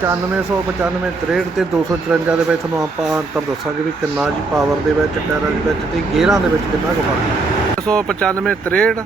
9595 63 ਤੇ 254 ਦੇ ਵਿੱਚ ਤੁਹਾਨੂੰ ਆਪਾਂ ਅੰਤਰ ਦੱਸਾਂਗੇ ਵੀ ਕਿੰਨਾ ਜੀ ਪਾਵਰ ਦੇ ਵਿੱਚ ਟਾਇਰਾਂ ਦੇ ਵਿੱਚ ਤੇ ਗੇਅਰਾਂ ਦੇ ਵਿੱਚ ਕਿੰਨਾ ਕੁ ਫ਼ਰਕ ਹੈ। 995 63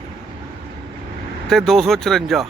ਤੇ 254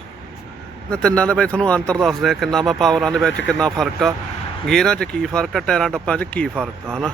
ਤੇ ਤਿੰਨਾਂ ਦੇ ਵਿੱਚ ਤੁਹਾਨੂੰ ਅੰਤਰ ਦੱਸਦੇ ਆ ਕਿੰਨਾ ਮੈਂ ਪਾਵਰਾਂ ਦੇ ਵਿੱਚ ਕਿੰਨਾ ਫ਼ਰਕ ਆ। ਗੇਅਰਾਂ 'ਚ ਕੀ ਫ਼ਰਕ ਆ, ਟਾਇਰਾਂ, ਟੱਪਾਂ 'ਚ ਕੀ ਫ਼ਰਕ ਆ, ਹਨਾ?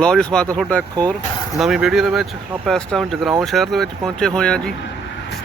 ਲਓ ਜੀ, ਸਵਾਗਤ ਤੁਹਾਡਾ ਇੱਕ ਹੋਰ ਨਵੀਂ ਵੀਡੀਓ ਦੇ ਵਿੱਚ। ਆਪਾਂ ਇਸ ਟਾਈਮ ਜਗਰਾਉਂ ਸ਼ਹਿਰ ਦੇ ਵਿੱਚ ਪਹੁੰਚੇ ਹੋਏ ਆ ਜੀ।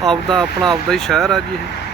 ਆਪਦਾ, ਆਪਣਾ, ਆਪਦਾ ਹੀ ਸ਼ਹਿਰ ਆ ਜੀ ਇਹ।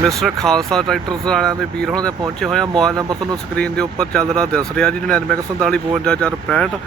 ਮਿਸਟਰ ਖਾਲਸਾ ਟਰੈਕਟਰਸ ਵਾਲਿਆਂ ਦੇ ਵੀਰ ਹੋਣਾ ਦੇ ਪਹੁੰਚੇ ਹੋਏ ਆ। ਮੋਬਾਈਲ ਨੰਬਰ ਤੁਹਾਨੂੰ ਸਕਰੀਨ ਦੇ ਉੱਪਰ ਚੱਲ ਰਿਹਾ ਦਿਸ ਰਿਹਾ ਜੀ 9947454065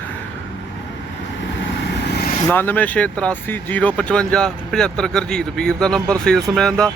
99683055 ਗੁਰਜੀਤ ਵੀਰ ਦਾ ਨੰਬਰ ਸੇਲਸਮੈਨ ਦਾ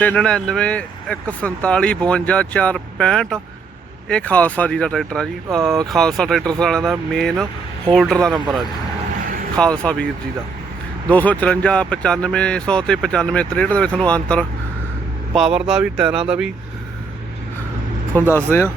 ਤੇ 9914475265 ਇਹ ਖਾਲਸਾ ਜੀ ਦਾ ਟਰੈਕਟਰ ਆ ਜੀ। ਖਾਲਸਾ ਟਰੈਕਟਰਸ ਵਾਲਿਆਂ ਦਾ ਮੇਨ ਹੋਲਡਰ ਦਾ ਨੰਬਰ ਆ ਜੀ। ਖਾਲਸਾ ਵੀਰ ਜੀ ਦਾ। 254 9500 ਤੇ 9563 ਦੇ ਵਿੱਚ ਤੁਹਾਨੂੰ ਅੰਤਰ ਪਾਵਰ ਦਾ ਵੀ, ਟਾਇਰਾਂ ਦਾ ਵੀ। ਤੁਹਾਨੂੰ ਦੱਸਦੇ ਆ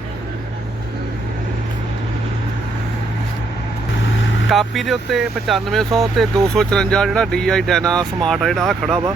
ਕਾਪੀ ਦੇ ਉੱਤੇ 9500 ਤੇ 254 ਜਿਹੜਾ DI ਡੈਨਾ ਸਮਾਰਟ ਆ, ਜਿਹੜਾ ਆ ਖੜਾ ਵਾ।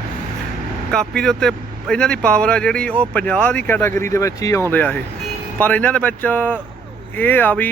ਕਾਪੀ ਦੇ ਉੱਤੇ ਇਹਨਾਂ ਦੀ ਪਾਵਰ ਆ ਜਿਹੜੀ, ਉਹ 50 ਦੀ ਕੈਟਾਗਰੀ ਦੇ ਵਿੱਚ ਹੀ ਆਉਂਦੇ ਆ ਇਹ। ਪਰ ਇਹਨਾਂ ਦੇ ਵਿੱਚ ਇਹ ਆ ਵੀ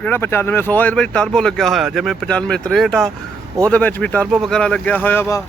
ਜਿਹੜਾ 9500 ਆ, ਇਹਦੇ ਵਿੱਚ ਟਰਬੋ ਲੱਗਿਆ ਹੋਇਆ। ਜਿਵੇਂ 9563 ਆ, ਉਹਦੇ ਵਿੱਚ ਵੀ ਟਰਬੋ ਵਗੈਰਾ ਲੱਗਿਆ ਹੋਇਆ ਵਾ।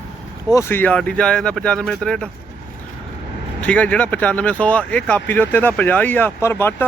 ਉਹ CRD ਜਾ ਜਾਂਦਾ 9563 ਠੀਕ ਹੈ ਜਿਹੜਾ 9500 ਆ, ਇਹ ਕਾਪੀ ਦੇ ਉੱਤੇ ਤਾਂ 50 ਹੀ ਆ, ਪਰ ਬਟ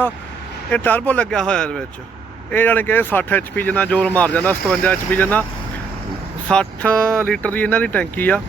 ਇਹ ਟਰਬੋ ਲੱਗਿਆ ਹੋਇਆ ਇਹਦੇ ਵਿੱਚ। ਇਹ ਜਾਣੀ ਕਿ 60 HP ਜਿੰਨਾ ਜ਼ੋਰ ਮਾਰ ਜਾਂਦਾ 57 HP ਜਿੰਨਾ 60 ਲੀਟਰ ਦੀ ਇਹਨਾਂ ਦੀ ਟੈਂਕੀ ਆ।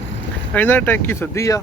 ਇਹਨਾਂ ਦੀ ਟੈਂਕੀ ਸਿੱਧੀ ਆ,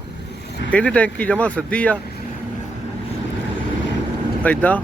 ਇਹਦੀ ਟੈਂਕੀ ਜਮਾ ਸਿੱਧੀ ਆ। ਐਦਾਂ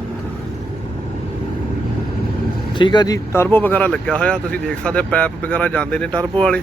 ਠੀਕ ਆ ਜੀ ਟਰਬੋ ਵਗੈਰਾ ਲੱਗਿਆ ਹੋਇਆ, ਤੁਸੀਂ ਦੇਖ ਸਕਦੇ ਹੋ ਪੈਪ ਵਗੈਰਾ ਜਾਂਦੇ ਨੇ ਟਰਬੋ ਵਾਲੇ।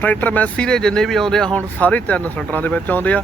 ਟਰੈਕਟਰ ਮੈਸੀ ਦੇ ਜਿੰਨੇ ਵੀ ਆਉਂਦੇ ਆ, ਹੁਣ ਸਾਰੇ ਤਿੰਨ ਸਿਲੰਡਰਾਂ ਦੇ ਵਿੱਚ ਆਉਂਦੇ ਆ।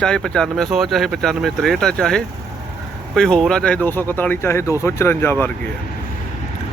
ਚਾਹੇ 9500 ਆ, ਚਾਹੇ 9563 ਆ ਚਾਹੇ ਕੋਈ ਹੋਰ ਆ ਚਾਹੇ 241 ਚਾਹੇ 254 ਵਰਗੇ ਆ।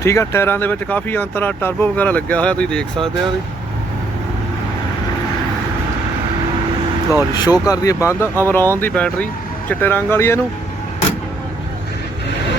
ਠੀਕ ਆ ਟਾਇਰਾਂ ਦੇ ਵਿੱਚ ਕਾਫੀ ਅੰਤਰ ਆ ਟਰਬੋ ਵਗੈਰਾ ਲੱਗਿਆ ਹੋਇਆ ਤੁਸੀਂ ਦੇਖ ਸਕਦੇ ਆ ਜੀ ਲਓ ਜੀ ਸ਼ੋ ਕਰਦੀ ਹੈ ਬੰਦ ਅਮਰੌਨ ਦੀ ਬੈਟਰੀ ਚਿੱਟੇ ਰੰਗ ਵਾਲੀ ਇਹਨੂੰ।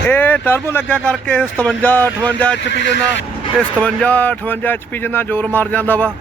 ਇਹ ਟਰਬੋ ਲੱਗਿਆ ਕਰਕੇ 57 58 ਐਚਪੀ ਜਿੰਨਾ ਇਹ 57 58 ਐਚਪੀ ਜਿੰਨਾ ਜ਼ੋਰ ਮਾਰ ਜਾਂਦਾ ਵਾ।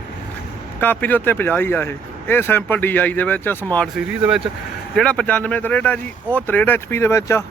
ਕਾਪੀ ਦੇ ਉੱਤੇ 50 ਹੀ ਆ ਇਹ। ਇਹ ਸੈਂਪਲ ਡੀਆਈ ਦੇ ਵਿੱਚ ਆ ਸਮਾਰਟ ਸੀਰੀਜ਼ ਦੇ ਵਿੱਚ। ਜਿਹੜਾ 95 63 ਆ ਜੀ, ਉਹ 63 ਐਚਪੀ ਦੇ ਵਿੱਚ ਆ।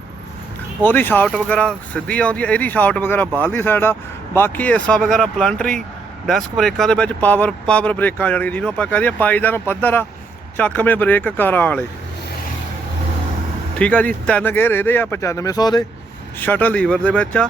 ਉਹਦੀ ਸ਼ਾਫਟ ਵਗੈਰਾ ਸਿੱਧੀ ਆਉਂਦੀ ਆ, ਇਹਦੀ ਸ਼ਾਫਟ ਵਗੈਰਾ ਬਾਹਰਲੀ ਸਾਈਡ ਆ। ਬਾਕੀ ਹਿੱਸਾ ਵਗੈਰਾ ਪਲੰਟਰੀ ਡੈਸਕ ਬ੍ਰੇਕਾਂ ਦੇ ਵਿੱਚ ਪਾਵਰ ਪਾਵਰ ਬ੍ਰੇਕਾਂ ਜਾਣੀ ਜਿਹਨੂੰ ਆਪਾਂ ਕਹਦੇ ਆ ਪਾਈਦਾਰ ਪੱਧਰ ਆ, ਚੱਕਵੇਂ ਬ੍ਰੇਕ ਕਾਰਾਂ ਵਾਲੇ। ਠੀਕ ਆ ਜੀ, ਤਿੰਨ ਗੇਅਰ ਇਹਦੇ ਆ 9500 ਦੇ। ਸ਼ਟਲ ਲੀਵਰ ਦੇ ਵਿੱਚ ਆ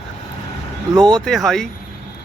ਲੋ ਤੇ ਹਾਈ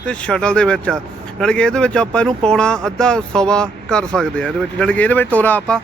ਤੇ ਸ਼ਟਲ ਦੇ ਵਿੱਚ ਆ। ਜਾਣੀ ਕਿ ਇਹਦੇ ਵਿੱਚ ਆਪਾਂ ਇਹਨੂੰ ਪਾਉਣਾ ਅੱਧਾ ਸਵਾ ਕਰ ਸਕਦੇ ਆ ਇਹਦੇ ਵਿੱਚ ਜਾਣੀ ਕਿ ਇਹਦੇ ਵਿੱਚ ਤੋਰਾ ਆਪਾਂ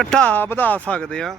ਘਟਾ ਵਧਾ ਸਕਦੇ ਆ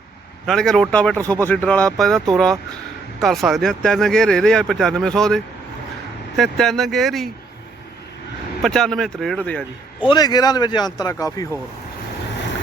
ਜਾਣੀ ਕਿ ਰੋਟਾਵੇਟਰ ਸੁਪਰ ਸੀਡਰ ਵਾਲਾ ਆਪਾਂ ਇਹਦਾ ਤੋਰਾ ਕਰ ਸਕਦੇ ਆ ਤਿੰਨ ਗੇਅਰ ਇਹਦੇ ਆ 9500 ਦੇ। ਤੇ ਤਿੰਨ ਗੇਅਰ ਹੀ 95 63 ਦੇ ਆ ਜੀ। ਉਹਦੇ ਗੇਅਰਾਂ ਦੇ ਵਿੱਚ ਅੰਤਰ ਆ ਕਾਫੀ ਹੋਰ।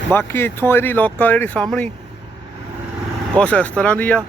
ਬਾਕੀ ਇੱਥੋਂ ਇਹਦੀ ਲੋਕ ਜਿਹੜੀ ਸਾਹਮਣੀ ਕੁਛ ਇਸ ਤਰ੍ਹਾਂ ਦੀ ਆ।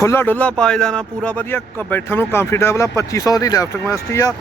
ਖੁੱਲਾ ਡੁੱਲਾ ਪਾਇਦਾਨਾ ਪੂਰਾ ਵਧੀਆ, ਕ- ਬੈਠਣ ਨੂੰ ਕੰਫਰਟੇਬਲ ਆ 2500 ਦੀ ਲੈਫਟ ਕਮੈਸਟੀ ਆ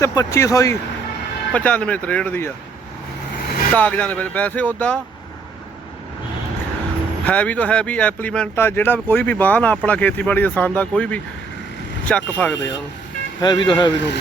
ਤੇ 2500 ਹੀ 95 63 ਦੀ ਆ। ਕਾਗਜ਼ਾਂ ਦੇ ਵਿੱਚ ਵੈਸੇ ਉਦਾਂ ਹੈਵੀ ਤੋਂ ਹੈਵੀ ਐਪਲੀਮੈਂਟ ਆ, ਜਿਹੜਾ ਕੋਈ ਵੀ ਵਾਹਨ ਆ, ਆਪਣਾ ਖੇਤੀਬਾੜੀ ਦਾ ਸੰਦ ਆ, ਕੋਈ ਵੀ ਚੱਕ ਸਕਦੇ ਆ। ਹੈਵੀ ਤੋਂ ਹੈਵੀ ਨੂੰ ਵੀ।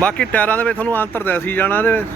ਬਾਕੀ ਟਾਇਰਾਂ ਦੇ ਵਿੱਚ ਤੁਹਾਨੂੰ ਅੰਤਰ ਦੱਸੀ ਜਾਣਾ ਇਹਦੇ ਵਿੱਚ।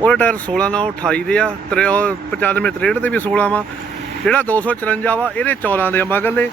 ਉਹਦੇ ਟਾਇਰ 16 ਨਾਲ 28 ਦੇ ਆ, ਤਰੇ- ਉਹ 95 63 ਦੇ ਵੀ 16 ਵਾ। ਜਿਹੜਾ 254 ਵਾ ਇਹਦੇ 14 ਦੇ ਆ ਮਗਰਲੇ।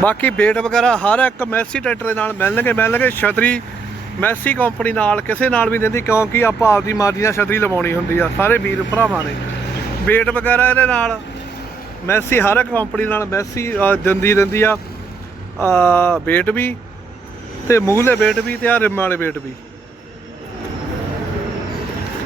ਬਾਕੀ ਵੇਟ ਵਗੈਰਾ ਹਰ ਇੱਕ ਮੈਸੀ ਟਰੈਕਟਰ ਦੇ ਨਾਲ ਮਿਲਣਗੇ ਮਿਲਣਗੇ ਛਤਰੀ। ਮੈਸੀ ਕੰਪਨੀ ਨਾਲ ਕਿਸੇ ਨਾਲ ਵੀ ਦਿੰਦੀ ਕਿਉਂਕਿ ਆਪਾਂ ਆਪਦੀ ਮਰਜ਼ੀ ਨਾਲ ਛਤਰੀ ਲਵਾਉਣੀ ਹੁੰਦੀ ਆ ਸਾਰੇ ਵੀਰ ਭਰਾਵਾਂ ਨੇ ਵੇਟ ਵਗੈਰਾ ਇਹਦੇ ਨਾਲ ਮੈਸੀ ਹਰ ਇੱਕ ਕੰਪਨੀ ਨਾਲ ਮੈਸੀ ਦਿੰਦੀ ਦਿੰਦੀ ਆ। ਅਹ, ਵੇਟ ਵੀ ਤੇ ਮੂਹਲੇ ਵੇਟ ਵੀ ਤੇ ਆ ਰਿਮ ਵਾਲੇ ਵੇਟ ਵੀ।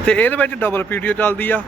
ਤੇ ਇਹਦੇ ਵਿੱਚ ਡਬਲ ਪੀਡੀਓ ਚੱਲਦੀ ਆ।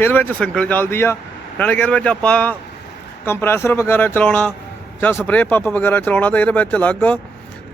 ਇਹਦੇ ਵਿੱਚ ਸਿੰਗਲ ਚੱਲਦੀ ਆ, ਨਾਲੇ ਕਿ ਇਹਦੇ ਵਿੱਚ ਆਪਾਂ ਕੰਪਰੈਸਰ ਵਗੈਰਾ ਚਲਾਉਣਾ ਜਾਂ ਸਪਰੇਅ ਪੰਪ ਵਗੈਰਾ ਚਲਾਉਣਾ ਤਾਂ ਇਹਦੇ ਵਿੱਚ ਅਲੱਗ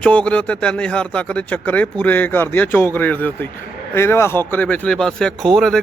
ਚੋਕ ਦੇ ਉੱਤੇ 3000 ਤੱਕ ਦੇ ਚੱਕਰੇ ਪੂਰੇ ਕਰਦੀ ਆ ਚੋਕ ਰੇਟ ਦੇ ਉੱਤੇ ਇਹਦੇ ਵਾ ਹੁੱਕ ਦੇ ਵਿਚਲੇ ਪਾਸੇ ਇੱਕ ਹੋਰ ਇਹਦੇ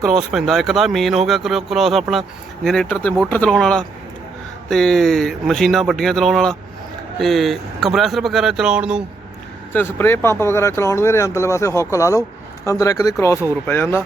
ਕ੍ਰਾਸ ਪੈਂਦਾ, ਇੱਕ ਤਾਂ ਮੇਨ ਹੋ ਗਿਆ ਕ੍ਰਾਸ ਆਪਣਾ ਜਨਰੇਟਰ ਤੇ ਮੋਟਰ ਚਲਾਉਣ ਵਾਲਾ ਤੇ ਮਸ਼ੀਨਾਂ ਵੱਡੀਆਂ ਚਲਾਉਣ ਵਾਲਾ ਤੇ ਕੰਪਰੈਸਰ ਵਗੈਰਾ ਚਲਾਉਣ ਨੂੰ ਤੇ ਸਪਰੇਅ ਪੰਪ ਵਗੈਰਾ ਚਲਾਉਣ ਨੂੰ ਇਹਦੇ ਅੰਦਰਲੇ ਪਾਸੇ ਹੁੱਕ ਲਾ ਲਓ, ਅੰਦਰ ਇੱਕ ਦੇ ਕ੍ਰਾਸ ਹੋਰ ਪੈ ਜਾਂਦਾ।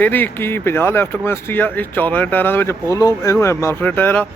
ਇਹਦੀ 21 50 ਲੈਫਟ ਕਮੈਸਟਰੀ ਆ, ਇਹ 14 ਟਾਇਰਾਂ ਦੇ ਵਿੱਚ ਪੋਲੋ, ਇਹਨੂੰ ਐਮਆਰਐਫ ਦੇ ਟਾਇਰ ਆ,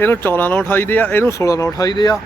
ਇਹਨੂੰ 14 ਨਾਲ 28 ਦੇ ਆ, ਇਹਨੂੰ 16 ਨਾਲ 28 ਦੇ ਆ।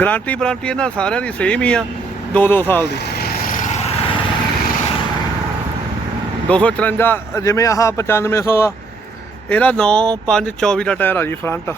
ਗਾਰੰਟੀ ਵਾਰੰਟੀ ਇਹਨਾਂ ਸਾਰਿਆਂ ਦੀ ਸੇਮ ਹੀ ਆ 2-2 ਸਾਲ ਦੀ। 254 ਜਿਵੇਂ ਆਹ 9500 ਆ, ਇਹਦਾ 9524 ਦਾ ਟਾਇਰ ਆ ਜੀ ਫਰੰਟ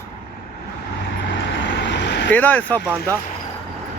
ਇਹਦਾ ਹਿੱਸਾ ਬੰਦ ਆ,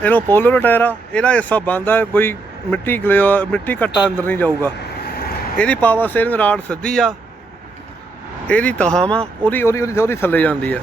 ਇਹਨੂੰ ਪੋਲੋ ਦਾ ਟਾਇਰ ਆ, ਇਹਦਾ ਹਿੱਸਾ ਬੰਦ ਆ, ਕੋਈ ਮਿੱਟੀ ਗਲਿਆ- ਮਿੱਟੀ ਕੱਟਾ ਅੰਦਰ ਨਹੀਂ ਜਾਊਗਾ। ਇਹਦੀ ਪਾਵਰ ਸਟੀਅਰਿੰਗ ਰਾਡ ਸਿੱਧੀ ਆ। ਇਹਦੀ ਤਹਾਵਾ ਉਹਦੀ ਉਹਦੀ ਉਹਦੀ ਉਹਦੀ ਥੱਲੇ ਜਾਂਦੀ ਆ।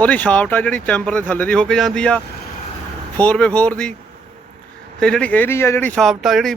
ਉਹਦੀ ਸ਼ਾਫਟ ਆ ਜਿਹੜੀ ਚੈਂਬਰ ਦੇ ਥੱਲੇ ਦੀ ਹੋ ਕੇ ਜਾਂਦੀ ਆ 4x4 ਦੀ। ਤੇ ਜਿਹੜੀ ਇਹਦੀ ਆ, ਜਿਹੜੀ ਸ਼ਾਫਟ ਆ, ਜਿਹੜੀ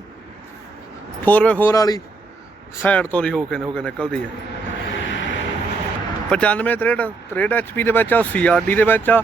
4x4 ਵਾਲੀ ਸਾਈਡ ਤੋਂ ਦੀ ਹੋ ਕੇ ਹੋ ਕੇ ਨਿਕਲਦੀ ਆ। 95 63 63 ਐਚਪੀ ਦੇ ਵਿੱਚ ਆ ਸੀਆਰਡੀ ਦੇ ਵਿੱਚ ਆ।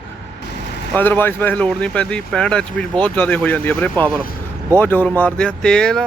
ਅਦਰਵਾਈਜ਼ ਵੈਸੇ ਲੋਡ ਨਹੀਂ ਪੈਂਦੀ 65 ਐਚਪੀ ਬਹੁਤ ਜ਼ਿਆਦਾ ਹੋ ਜਾਂਦੀ ਆ ਵੀਰੇ ਪਾਵਰ ਬਹੁਤ ਜ਼ੋਰ ਮਾਰਦੇ ਆ। ਤੇਲ,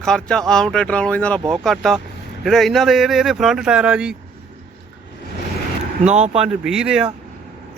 ਖਰਚਾ ਆਮ ਟਰੈਕਟਰਾਂ ਨਾਲੋਂ ਇਹਨਾਂ ਦਾ ਬਹੁਤ ਘੱਟ ਆ। ਜਿਹੜੇ ਇਹਨਾਂ ਦੇ, ਇਹਦੇ ਇਹਦੇ ਫਰੰਟ ਟਾਇਰ ਆ ਜੀ। 9520 ਦੇ ਆ,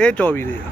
ਇਹ 24 ਦੇ ਆ।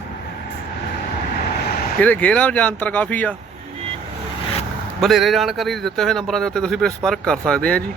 ਇਹਦੇ ਗੇਰਾਂ ਵਿੱਚ ਅੰਤਰ ਕਾਫੀ ਆ। ਵਧੇਰੇ ਜਾਣਕਾਰੀ ਦਿੱਤੇ ਹੋਏ ਨੰਬਰਾਂ ਦੇ ਉੱਤੇ ਤੁਸੀਂ ਵੀ ਸੰਪਰਕ ਕਰ ਸਕਦੇ ਆ ਜੀ।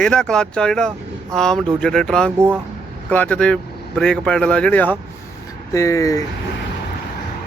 ਇਹਦਾ ਕਲਚ ਆ ਜਿਹੜਾ, ਆਮ ਦੂਜੇ ਟਰੈਕਟਰਾਂ ਵਾਂਗੂ ਆ। ਕਲੱਚ ਤੇ ਬ੍ਰੇਕ ਪੈਡਲ ਆ ਜਿਹੜੇ ਆ। ਤੇ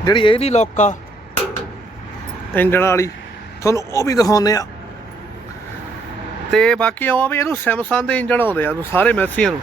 ਜਿਹੜੀ ਇਹਦੀ ਲੌਕ ਆ ਇੰਜਣ ਵਾਲੀ। ਤੁਹਾਨੂੰ ਉਹ ਵੀ ਦਿਖਾਉਂਦੇ ਆ। ਤੇ ਬਾਕੀ ਆਵਾਂ ਵੀ ਇਹਨੂੰ ਸੈਮਸੰਗ ਦੇ ਇੰਜਣ ਆਉਂਦੇ ਆ ਸਾਰੇ ਮੈਸੀਆਂ ਨੂੰ।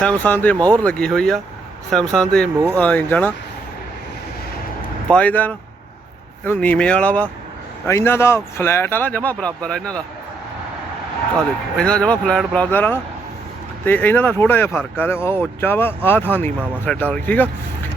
ਸੈਮਸੰਗ ਦੇ ਮੋਹਰ ਲੱਗੀ ਹੋਈ ਆ ਸੈਮਸੰਗ ਦੇ ਮੋ- ਇੰਜਣ ਆ। ਪਾਇਦਾਨ ਇਹਨੂੰ ਨੀਵੇਂ ਵਾਲਾ ਵਾ। ਇਹਨਾਂ ਦਾ ਫਲੈਟ ਆ ਨਾ, ਜਮਾ ਬਰਾਬਰ ਆ ਇਹਨਾਂ ਦਾ। ਆ ਦੇਖੋ, ਇਹਨਾਂ ਦਾ ਜਮਾ ਫਲੈਟ ਬਰਾਬਰ ਆ ਨਾ। ਤੇ ਇਹਨਾਂ ਦਾ ਥੋੜਾ ਜਿਹਾ ਫ਼ਰਕ ਆ ਉਹ ਉੱਚਾ ਵਾ, ਆਹ ਥਾਂ ਨੀਵਾਂ ਵਾ ਸਾਈਡਾਂ ਵਾਲੀ, ਠੀਕ ਆ?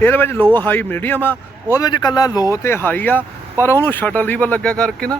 ਇਹਦੇ ਵਿੱਚ ਲੋ ਹਾਈ ਮੀਡੀਅਮ ਆ। ਉਹਦੇ ਵਿੱਚ ਕੱਲਾ ਲੋ ਤੇ ਹਾਈ ਆ। ਪਰ ਉਹਨੂੰ ਸ਼ਟਲ ਲੀਵਰ ਲੱਗਿਆ ਕਰਕੇ ਨਾ,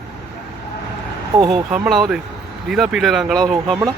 ਉਹ ਸਾਹਮਣਾ ਉਹਦੇ, ਜਿਹਦਾ ਪੀਲੇ ਰੰਗ ਵਾਲਾ ਉਹ ਸਾਹਮਣਾ,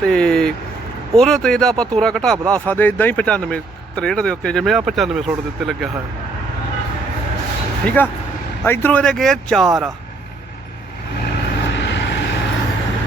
ਤੇ ਉਹਦੇ ਤੇ ਇਹਦਾ ਆਪਾਂ ਤੋਰਾ ਘਟਾ ਵਧਾ ਸਕਦੇ ਇਦਾਂ ਹੀ 95 63 ਦੇ ਉੱਤੇ, ਜਿਵੇਂ ਆ 95 ਸੁੱਟ ਦੇ ਉੱਤੇ ਲੱਗਿਆ ਹੋਇਆ। ਠੀਕ ਆ? ਇਧਰੋਂ ਇਹਦੇ ਗੇਅਰ 4 ਆ।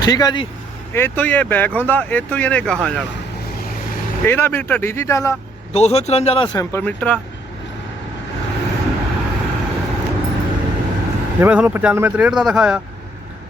ਠੀਕ ਆ ਜੀ? ਇਹ ਤੋਂ ਹੀ ਇਹ ਬੈਕ ਹੁੰਦਾ ਇਹ ਤੋਂ ਹੀ ਇਹਨੇ ਗਾਹਾਂ ਜਾਣਾ। ਇਹਦਾ ਮੀਟਰ ਡਿਜੀਟਲ ਆ 254 ਦਾ ਸੈਂਪਲ ਮੀਟਰ ਆ ਜਿਵੇਂ ਤੁਹਾਨੂੰ 95 63 ਦਾ ਦਿਖਾਇਆ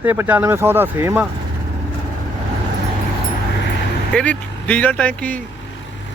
ਤੇ 9500 ਦਾ ਸੇਮ ਆ। ਇਹਦੀ ਡੀਜ਼ਲ ਟੈਂਕੀ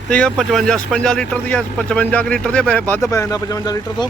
ਤੇ 55 56 ਲੀਟਰ ਦੀ ਆ 55 ਕੁ ਲੀਟਰ ਦੇ ਆ, ਵੈਸੇ ਵੱਧ ਪੈ ਜਾਂਦਾ 55 ਲੀਟਰ ਤੋਂ।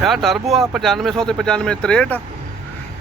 ਇਹ ਟਰਬੋ ਆ 9500 ਤੇ 9563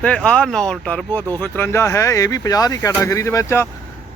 ਤੇ ਆ ਨਾਨ ਟਰਬੋ ਆ 254 ਹੈ ਇਹ ਵੀ 50 ਦੀ ਕੈਟਾਗਰੀ ਦੇ ਵਿੱਚ ਆ।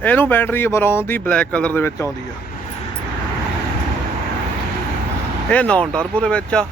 ਇਹਨੂੰ ਬੈਟਰੀ ਬਰਾਊਨ ਦੀ ਬਲੈਕ ਕਲਰ ਦੇ ਵਿੱਚ ਆਉਂਦੀ ਆ। ਇਹ ਨਾਨ ਟਰਬੋ ਦੇ ਵਿੱਚ ਆ।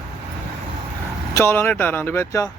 14 ਦੇ ਟਾਇਰਾਂ ਦੇ ਵਿੱਚ ਆ।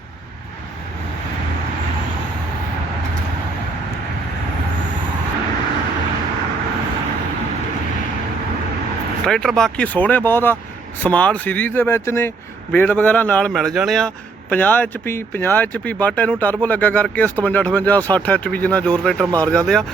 ਟਰੈਕਟਰ ਬਾਕੀ ਸੋਹਣੇ ਬਹੁਤ ਆ। ਸਮਾਰਟ ਸੀਰੀਜ਼ ਦੇ ਵਿੱਚ ਨੇ। weight ਵਗੈਰਾ ਨਾਲ ਮਿਲ ਜਾਣੇ ਆ। 50 HP 50 HP ਬਟ ਇਹਨੂੰ ਟਰਬੋ ਲੱਗਾ ਕਰਕੇ 57 58 60 HP ਜਿੰਨਾ ਜ਼ੋਰ ਟਰੈਕਟਰ ਮਾਰ ਜਾਂਦੇ ਆ।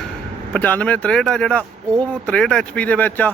95 63 ਆ ਜਿਹੜਾ, ਉਹ 63 HP ਦੇ ਵਿੱਚ ਆ।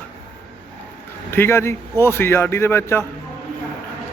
ਠੀਕ ਆ ਜੀ, ਉਹ CRD ਦੇ ਵਿੱਚ ਆ।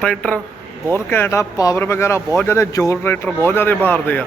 ਟਰੈਕਟਰ ਬਹੁਤ ਘੈਂਟ ਆ ਪਾਵਰ ਵਗੈਰਾ ਬਹੁਤ ਜ਼ਿਆਦਾ, ਜ਼ੋਰ ਟਰੈਕਟਰ ਬਹੁਤ ਜ਼ਿਆਦਾ ਮਾਰਦੇ ਆ।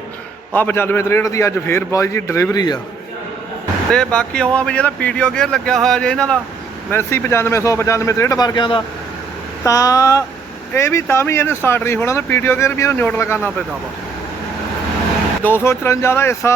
ਆ 95 63 ਦੀ ਅੱਜ ਫੇਰ ਬਾਈ ਜੀ ਡਿਲੀਵਰੀ ਆ। ਤੇ ਬਾਕੀ ਉਹ ਆ ਵੀ ਜਿਹੜਾ ਪੀਡੀਓ ਗੇਅਰ ਲੱਗਿਆ ਹੋਇਆ ਜੇ ਇਹਨਾਂ ਦਾ ਮੈਸੀ 9500 95 63 ਵਰਗਿਆਂ ਦਾ, ਤਾਂ ਇਹ ਵੀ ਤਾਂ ਵੀ ਇਹਨੇ ਸਟਾਰਟ ਨਹੀਂ ਹੋਣਾ ਤਾਂ ਪੀਡੀਓ ਗੇਅਰ ਵੀ ਇਹਨੂੰ ਨਿਊਟਰਲ ਲਗਾਉਣਾ ਪੈਂਦਾ ਵਾ। 254 ਦਾ ਹਿੱਸਾ,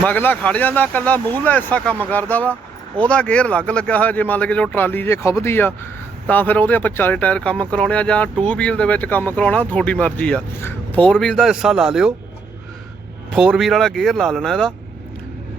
ਮਗਲਾ ਖੜ ਜਾਂਦਾ ਕੱਲਾ ਮੂਹਲਾ ਹਿੱਸਾ ਕੰਮ ਕਰਦਾ ਵਾ। ਉਹਦਾ ਗੇਅਰ ਅਲੱਗ ਲੱਗਾ ਹੋਇਆ ਜੇ ਮੰਨ ਲਓ ਕਿ ਜੋ ਟਰਾਲੀ ਜੇ ਖੁੱਬਦੀ ਆ ਤਾਂ ਫਿਰ ਉਹਦੇ ਆਪਾਂ ਚਾਰੇ ਟਾਇਰ ਕੰਮ ਕਰਾਉਣੇ ਆ ਜਾਂ 2 ਵੀਲ ਦੇ ਵਿੱਚ ਕੰਮ ਕਰਾਉਣਾ ਤੁਹਾਡੀ ਮਰਜ਼ੀ ਆ। 4 ਵੀਲ ਦਾ ਹਿੱਸਾ ਲਾ ਲਿਓ। 4 ਵੀਲ ਵਾਲਾ ਗੇਅਰ ਲਾ ਲੈਣਾ ਇਹਦਾ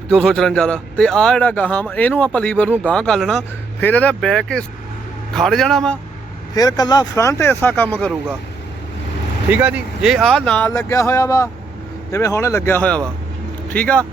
254 ਦਾ। ਤੇ ਆ ਜਿਹੜਾ ਗਾਹਾਂ ਵਾ, ਇਹਨੂੰ ਆਪਾਂ ਲੀਵਰ ਨੂੰ ਗਾਂਹ ਕਰ ਲੈਣਾ ਫਿਰ ਇਹਦਾ ਬੈਕ ਖੜ ਜਾਣਾ ਵਾ ਫਿਰ ਕੱਲਾ ਫਰੰਟ ਹਿੱਸਾ ਕੰਮ ਕਰੂਗਾ। ਠੀਕ ਆ ਜੀ? ਜੇ ਆ ਨਾਲ ਲੱਗਿਆ ਹੋਇਆ ਵਾ ਜਿਵੇਂ ਹੁਣ ਲੱਗਿਆ ਹੋਇਆ ਵਾ ਠੀਕ ਆ?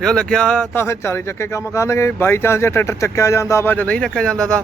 ਜੇ ਉਹ ਲੱਗਿਆ ਹੋਇਆ ਤਾਂ ਫਿਰ ਚਾਰੇ ਚੱਕੇ ਕੰਮ ਕਰਨਗੇ ਬਾਈ ਚਾਂਸ ਜੇ ਟਰੈਕਟਰ ਚੱਕਿਆ ਜਾਂਦਾ ਵਾ ਜਾਂ ਨਹੀਂ ਚੱਕਿਆ ਜਾਂਦਾ ਤਾਂ।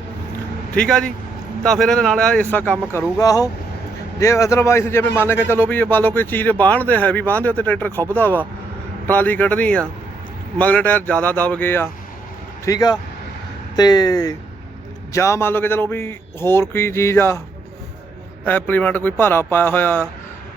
ਠੀਕ ਆ ਜੀ? ਤਾਂ ਫਿਰ ਇਹਦੇ ਨਾਲ ਇਹ ਕੰਮ ਕਰੂਗਾ ਉਹ। ਜੇ ਅਦਰਵਾਈਜ਼ ਜਿਵੇਂ ਮੰਨ ਕੇ ਚੱਲੋ ਵੀ ਮੰਨ ਲਓ ਕੋਈ ਚੀਜ਼ ਬਾਹਣ ਦੇ ਹੈਵੀ ਬਾਹਣ ਦੇ ਉੱਤੇ ਟਰੈਕਟਰ ਖੁੱਬਦਾ ਵਾ, ਟਰਾਲੀ ਕੱਢਣੀ ਆ, ਮਗਰ ਟਾਇਰ ਜ਼ਿਆਦਾ ਦਬ ਗਏ ਆ। ਠੀਕ ਆ? ਤੇ ਜਾਂ ਮੰਨ ਲਓ ਕਿ ਚਲੋ ਵੀ ਹੋਰ ਕੋਈ ਚੀਜ਼ ਆ ਐਪਲੀਮੈਂਟ ਕੋਈ ਭਾਰਾ ਪਾਇਆ ਹੋਇਆ,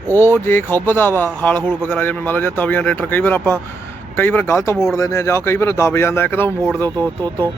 ਉਹ ਜੇ ਖੁੱਬਦਾ ਵਾ ਹਲ ਹੁਲ ਵਗੈਰਾ ਜਿਵੇਂ ਮੰਨ ਲਓ ਜੇ ਤਵੀਆਂ ਟਰੈਕਟਰ ਕਈ ਵਾਰ ਆਪਾਂ ਕਈ ਵਾਰ ਗਲਤ ਮੋੜ ਲੈਂਦੇ ਆ ਜਾਂ ਕਈ ਵਾਰ ਦਬ ਜਾਂਦਾ ਇੱਕਦਮ ਮੋੜ ਦੇ ਤੋਂ ਤੋਂ ਤੋਂ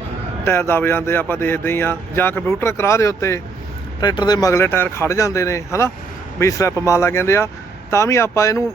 ਟਾਇਰ ਦਬ ਜਾਂਦੇ ਆ, ਆਪਾਂ ਦੇਖਦੇ ਹੀ ਆ। ਜਾਂ ਕੰਪਿਊਟਰ ਕਰਾ ਦੇ ਉੱਤੇ ਟਰੈਕਟਰ ਦੇ ਮਗਲੇ ਟਾਇਰ ਖੜ ਜਾਂਦੇ ਨੇ ਹਨਾ? ਵੀ ਸਲੈਪ ਮਾਰ ਲੱਗ ਜਾਂਦੇ ਆ। ਤਾਂ ਵੀ ਆਪਾਂ ਇਹਨੂੰ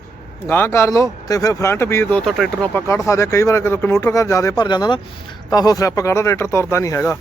ਗਾਂਹ ਕਰ ਲਓ ਤੇ ਫਿਰ ਫਰੰਟ ਵੀਰ ਦੋ ਤੋਂ ਟਰੈਕਟਰ ਨੂੰ ਆਪਾਂ ਕੱਢ ਸਕਦੇ ਆ। ਕਈ ਵਾਰ ਜਦੋਂ ਕੰਪਿਊਟਰ ਘਰ ਜ਼ਿਆਦਾ ਭਰ ਜਾਂਦਾ ਨਾ ਤਾਂ ਉਹ ਸਲੈਪ ਕੱਢਦਾ ਟਰੈਕਟਰ ਤੁਰਦਾ ਨਹੀਂ ਹੈਗਾ।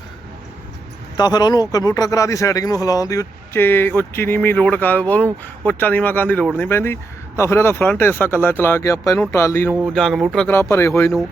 ਤਾਂ ਫਿਰ ਉਹਨੂੰ ਕੰਪਿਊਟਰ ਕਰਾ ਦੀ ਸੈਟਿੰਗ ਨੂੰ ਹਿਲਾਉਣ ਦੀ ਉੱਚੇ ਉੱਚੀ ਨੀਵੀਂ ਲੋਡ ਕਰ ਉਹਨੂੰ ਉੱਚਾ ਨੀਵਾਂ ਕਰਨ ਦੀ ਲੋੜ ਨਹੀਂ ਪੈਂਦੀ। ਤਾਂ ਫਿਰ ਇਹਦਾ ਫਰੰਟ ਹਿੱਸਾ ਕੱਲਾ ਚਲਾ ਕੇ ਆਪਾਂ ਇਹਨੂੰ ਟਰਾਲੀ ਨੂੰ ਜਾਂ ਕੰਪਿਊਟਰ ਕਰਾ ਭਰੇ ਹੋਏ ਨੂੰ,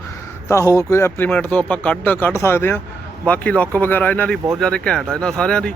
ਤਾਂ ਹੋਰ ਕੋਈ ਐਪਲੀਮੈਂਟ ਤੋਂ ਆਪਾਂ ਕੱਢ ਕੱਢ ਸਕਦੇ ਹਾਂ। ਬਾਕੀ ਲੁੱਕ ਵਗੈਰਾ ਇਹਨਾਂ ਦੀ ਬਹੁਤ ਜ਼ਿਆਦਾ ਘੈਂਟ ਆ, ਇਹਨਾਂ ਸਾਰਿਆਂ ਦੀ।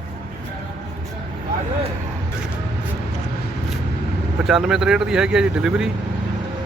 95 ਰੇਟ ਦੀ ਹੈਗੀ ਆ ਜੀ ਡਿਲੀਵਰੀ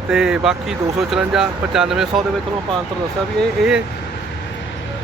ਤੇ ਬਾਕੀ 254 9500 ਦੇ ਵਿੱਚ ਤੁਹਾਨੂੰ ਆਪਾਂ ਅੰਤਰ ਦੱਸਿਆ ਵੀ ਇਹ ਇਹ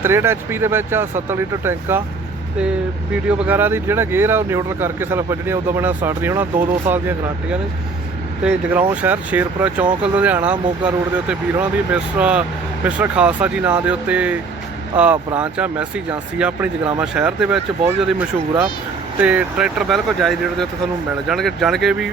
63 HP ਦੇ ਵਿੱਚ ਆ 70 ਲੀਟਰ ਟੈਂਕ ਆ, ਤੇ ਵੀਡੀਓ ਵਗੈਰਾ ਦੀ ਜਿਹੜਾ ਗੇਅਰ ਆ ਉਹ ਨਿਊਟਰਲ ਕਰਕੇ ਸਿਰਫ ਵੱਜਣੀ ਉਦੋਂ ਬਣਾ ਸਟਾਰਟ ਨਹੀਂ ਹੋਣਾ 2-2 ਸਾਲ ਦੀਆਂ ਗਾਰੰਟੀਆਂ ਨੇ ਤੇ ਜਗਰਾਉਂ ਸ਼ਹਿਰ ਸ਼ੇਰਪੁਰਾ ਚੌਂਕ, ਲੁਧਿਆਣਾ, ਮੋਗਾ ਰੋਡ ਦੇ ਉੱਤੇ ਵੀਰ ਦੀ ਮਿਸਟਰ ਮਿਸਟਰ ਖਾਲਸਾ ਜੀ ਨਾਂ ਦੇ ਉੱਤੇ ਬ੍ਰਾਂਚ ਆ, ਮੈਸੀ ਏਜੰਸੀ ਆ, ਆਪਣੀ ਜਗਰਾਵਾਂ ਸ਼ਹਿਰ ਦੇ ਵਿੱਚ ਬਹੁਤ ਜ਼ਿਆਦਾ ਮਸ਼ਹੂਰ ਆ। ਤੇ ਟਰੈਕਟਰ ਬਿਲਕੁਲ ਜਾਇਜ਼ ਰੇਟ ਦੇ ਉੱਤੇ ਤੁਹਾਨੂੰ ਮਿਲ ਜਾਣਗੇ। ਜਾਣ ਕੇ ਵੀ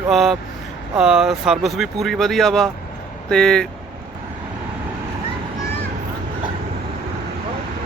ਸਰਵਿਸ ਵੀ ਪੂਰੀ ਵਧੀਆ ਵਾ। ਤੇ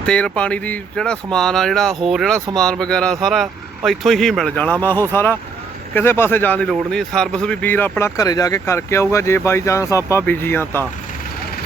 ਤੇਲ ਪਾਣੀ ਦੀ ਜਿਹੜਾ ਸਮਾਨ ਆ, ਜਿਹੜਾ ਹੋਰ ਜਿਹੜਾ ਸਮਾਨ ਵਗੈਰਾ ਸਾਰਾ, ਇੱਥੋਂ ਹੀ ਮਿਲ ਜਾਣਾ ਵਾ ਉਹ ਸਾਰਾ। ਕਿਸੇ ਪਾਸੇ ਜਾਣ ਦੀ ਲੋੜ ਨਹੀਂ। ਸਰਵਿਸ ਵੀ ਵੀਰ ਆਪਣਾ ਘਰੇ ਜਾ ਕੇ ਕਰਕੇ ਆਊਗਾ। ਜੇ ਬਾਈ ਚਾਂਸ ਆਪਾਂ ਬਿਜ਼ੀ ਆ ਤਾਂ।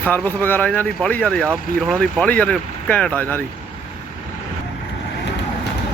ਸਰਵਿਸ ਵਗੈਰਾ ਇਹਨਾਂ ਦੀ ਬਾਹਲੀ ਜ਼ਿਆਦਾ ਆ। ਵੀਰ ਹੋਣਾ ਦੀ ਬਾਹਲੀ ਜ਼ਿਆਦਾ ਘੈਂਟ ਆ ਇਹਨਾਂ ਦੀ।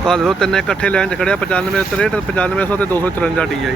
ਕੱਲ ਲੋ ਤਿੰਨੇ ਇਕੱਠੇ ਲਾਈਨ 'ਚ ਖੜਿਆ 95 63 9500 ਤੇ 254 DI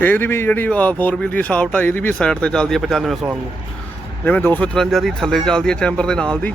ਇਹਦੀ ਵੀ ਜਿਹੜੀ 4 ਵੀਲ ਦੀ ਸ਼ਾਫਟ ਆ, ਇਹਦੀ ਵੀ ਸਾਈਡ ਤੇ ਚੱਲਦੀ ਹੈ 9500 ਵਾਂਗੂ। ਜਿਵੇਂ 253 ਦੀ ਥੱਲੇ ਚੱਲਦੀ ਹੈ ਚੈਂਬਰ ਦੇ ਨਾਲ ਦੀ।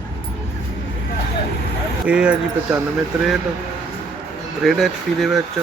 ਇਹ ਹੈ ਜੀ 95 63 63 HP ਦੇ ਵਿੱਚ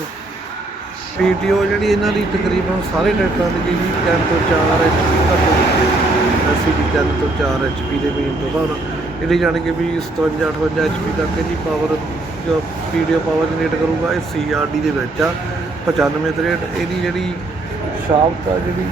ਪੀਟੀਓ ਜਿਹੜੀ ਇਹਨਾਂ ਦੀ ਤਕਰੀਬਨ ਸਾਰੇ ਟਰੈਕਟਰਾਂ ਦੀ ਜੀ 3 ਤੋਂ 4 HP ਤੱਕ ਅਸੀਂ ਵੀ 3 ਤੋਂ 4 HP ਦੇ ਮੀਨ ਤੋਂ ਬਾਅਦ ਇਹਦੀ ਜਾਣੀ ਕਿ ਵੀ 57 58 HP ਤੱਕ ਇਹਦੀ ਪਾਵਰ ਜੋ ਪੀਡੀਓ ਪਾਵਰ ਜਨਰੇਟ ਕਰੂਗਾ ਇਹ CRD ਦੇ ਵਿੱਚ ਆ। 95 63 ਇਹਦੀ ਜਿਹੜੀ ਸ਼ਾਫਟ ਆ ਜਿਹੜੀ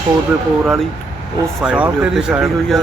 4x4 ਵਾਲੀ ਉਹ ਸਾਈਡ ਦੀ ਸਾਈਡ ਹੋਈ ਆ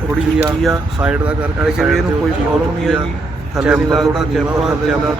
ਥੋੜੀ ਜਿਹੀ ਆ। ਸਾਈਡ ਦਾ ਕਰਕੇ ਇਹਨੂੰ ਕੋਈ ਪ੍ਰੋਬਲਮ ਨਹੀਂ ਹੈਗੀ। ਥੱਲੇ ਨਹੀਂ ਲੱਗਦਾ ਚੈਂਬਰ ਚੈਂਬਰ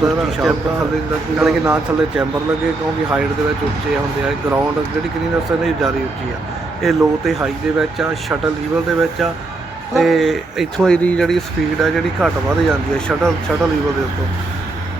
ਥੱਲੇ ਲੱਗੂਗਾ ਕਿ ਨਾ ਥੱਲੇ ਚੈਂਬਰ ਲੱਗੇ ਕਿਉਂਕਿ ਹਾਈਟ ਦੇ ਵਿੱਚ ਉੱਚੇ ਹੁੰਦੇ ਆ ਗਰਾਊਂਡ ਜਿਹੜੀ ਕਲੀਨਰਸ ਇਹਦੀ ਜ਼ਿਆਦਾ ਉੱਚੀ ਆ। ਇਹ ਲੋ ਤੇ ਹਾਈ ਦੇ ਵਿੱਚ ਆ ਸ਼ਟਲ ਲੀਵਰ ਦੇ ਵਿੱਚ ਆ ਤੇ ਇੱਥੋਂ ਇਹਦੀ ਜਿਹੜੀ ਸਪੀਡ ਆ ਜਿਹੜੀ ਘੱਟ ਵੱਧ ਜਾਂਦੀ ਹੈ ਸ਼ਟਲ ਸ਼ਟਲ ਲੀਵਰ ਦੇ ਉੱਤੋਂ।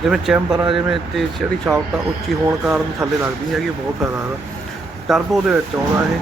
ਜਿਵੇਂ ਚੈਂਬਰ ਆ ਜਿਵੇਂ ਤੇ ਜਿਹੜੀ ਸ਼ਾਫਟ ਆ ਉੱਚੀ ਹੋਣ ਕਾਰਨ ਥੱਲੇ ਲੱਗਦੀ ਹੈਗੀ ਬਹੁਤ ਫਾਇਦਾ ਇਹਦਾ ਟਰਬੋ ਦੇ ਵਿੱਚ ਆਉਂਦਾ ਇਹ।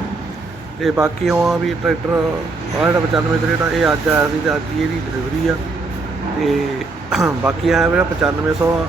ਤੇ ਬਾਕੀ ਉਹ ਆ ਵੀ ਟਰੈਕਟਰ ਆ ਜਿਹੜਾ 95 ਰੇਟ ਆ ਇਹ ਅੱਜ ਆਇਆ ਸੀ ਤੇ ਅੱਜ ਇਹਦੀ ਡਿਲੀਵਰੀ ਆ। ਤੇ ਬਾਕੀ ਆ ਜਿਹੜਾ 9500 ਆ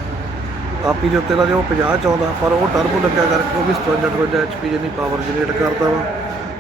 ਕਾਪੀ ਦੇ ਉੱਤੇ ਦਾ ਜੋ 50 ਚ ਆਉਂਦਾ ਪਰ ਉਹ ਟਰਬੋ ਲੱਗਿਆ ਕਰਕੇ ਉਹ ਵੀ 57 58 HP ਜਿੰਨੀ ਪਾਵਰ ਜਨਰੇਟ ਕਰਦਾ ਵਾ।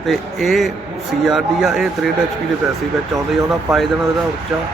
ਤੇ ਇਹ CRD ਆ, ਇਹ 63 HP ਦੇ ਪੈਸੇ ਵਿੱਚ ਆਉਂਦੇ ਆ, ਉਹਦਾ ਪਾਏ ਦੇਣਾ ਇਹਦਾ ਉੱਚਾ,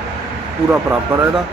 ਪੂਰਾ ਬਰਾਬਰ ਹੈ ਇਹਦਾ।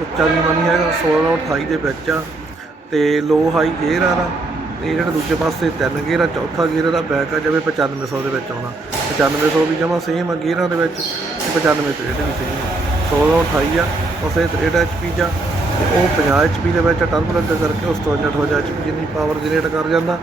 ਉੱਚਾ ਵੀ ਨਹੀਂ ਹੈਗਾ 16 ਨਾਲ 28 ਦੇ ਵਿੱਚ ਆ। ਤੇ ਲੋ ਹਾਈ ਗੇਅਰ ਆ ਇਹਦਾ। ਇਹ ਜਿਹੜਾ ਦੂਜੇ ਪਾਸੇ ਤਿੰਨ ਗੇਅਰ ਆ, ਚੌਥਾ ਗੇਅਰ ਇਹਦਾ ਬੈਕ ਆ, ਜਿਵੇਂ 9500 ਦੇ ਵਿੱਚ ਆਉਣਾ। 9500 ਵੀ ਜਮਾ ਸੇਮ ਆ ਗੇਅਰਾਂ ਦੇ ਵਿੱਚ, ਤੇ 95 ਤੇ ਵੀ ਸੇਮ ਆ। 16 ਨਾਲ 28 ਆ, ਉਸੇ 63 HP ਚ ਆ, ਤੇ ਉਹ 50 HP ਦੇ ਵਿੱਚ ਟਰਬੋ ਲੱਗਾ ਕਰਕੇ ਉਸ ਤੋਂ 58 HP ਜਿੰਨੀ ਪਾਵਰ ਜਨਰੇਟ ਕਰ ਜਾਂਦਾ।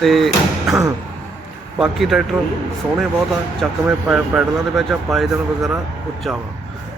ਤੇ ਬਾਕੀ ਟਰੈਕਟਰ ਸੋਹਣੇ ਬਹੁਤ ਆ, ਚੱਕਵੇਂ ਪੈ- ਪੈਡਲਾਂ ਦੇ ਵਿੱਚ ਆ ਪਾਏਦਨ ਵਗੈਰਾ ਉੱਚਾ ਵਾ,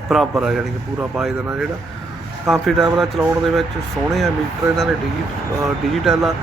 ਬਰਾਬਰ ਆ ਯਾਨੀ ਕਿ ਪੂਰਾ ਪਾਏਦਨ ਆ ਜਿਹੜਾ। ਕੰਫਰਟੇਬਲ ਆ ਚਲਾਉਣ ਦੇ ਵਿੱਚ ਸੋਹਣੇ ਆ, ਮੀਟਰ ਇਹਨਾਂ ਦੇ ਡਿਜੀ ਡਿਜੀਟਲ ਆ।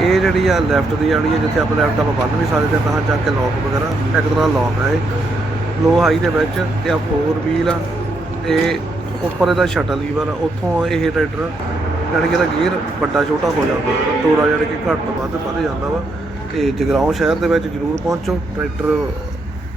ਇਹ ਜਿਹੜੀ ਆ ਲੈਫਟ ਦੀ ਵਾਲੀ ਆ, ਜਿੱਥੇ ਆਪਾਂ ਲੈਪਟਾਪ ਬੰਨ ਵੀ ਸਕਦੇ ਤਾਂ ਚੱਕ ਕੇ ਲੌਕ ਵਗੈਰਾ, ਇੱਕ ਤਰ੍ਹਾਂ ਲੌਕ ਆ ਇਹ। ਲੋ ਹਾਈ ਦੇ ਵਿੱਚ ਤੇ ਆ ਫੋਰ ਵੀਲ ਆ ਤੇ ਉੱਪਰ ਇਹਦਾ ਸ਼ਟਲ ਲੀਵਰ ਉੱਥੋਂ ਇਹ ਟਰੈਕਟਰ ਜਾਣੀ ਕਿ ਇਹਦਾ ਗੇਅਰ ਵੱਡਾ ਛੋਟਾ ਹੋ ਜਾਂਦਾ ਤੋਰਾ ਜਾਣੀ ਕਿ ਘੱਟ ਵੱਧ ਵੱਧ ਜਾਂਦਾ ਵਾ, ਤੇ ਜਗਰਾਉਂ ਸ਼ਹਿਰ ਦੇ ਵਿੱਚ ਜ਼ਰੂਰ ਪਹੁੰਚੋ। ਟਰੈਕਟਰ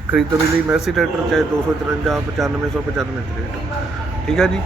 ਖਰੀਦਣ ਦੇ ਲਈ ਮੈਸੀ ਟਰੈਕਟਰ ਚਾਹੇ 254 9595 ਰੇਟ ਠੀਕ ਹੈ ਜੀ?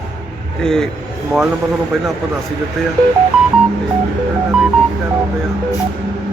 ਤੇ ਮੋਬਾਈਲ ਨੰਬਰ ਤੁਹਾਨੂੰ ਪਹਿਲਾਂ ਆਪਾਂ ਦੱਸ ਹੀ ਦਿੱਤੇ ਆ। ਤੇ ਇਹਨਾਂ ਦੇ ਡਿਜੀਟਲ ਹੁੰਦੇ ਆ।